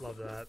Love that.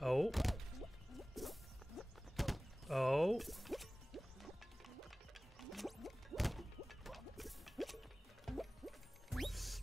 Oh. Oh.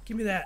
Give me that.